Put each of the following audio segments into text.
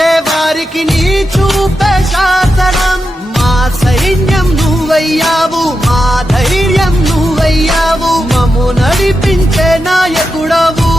వారికి నీ చూపే శాసనం. మా సైన్యం నువ్వయ్యావు మా ధైర్యం నువ్వయ్యావు. మము నడిపించే నాయకుడవు.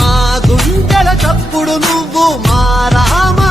మా గుండెల చప్పుడు నువ్వు మా రామ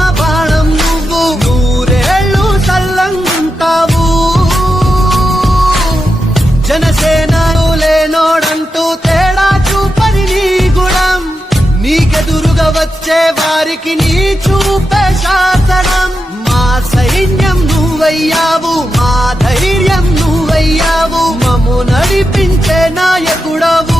ఎదురుగా వచ్చే వారికి నీ చూపే శాసనం. మా సైన్యం నువ్వయ్యావు మా ధైర్యం నువ్వయ్యావు మము నడిపించే నాయకుడవు.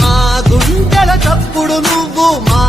మా గుండెల తప్పుడు నువ్వు మా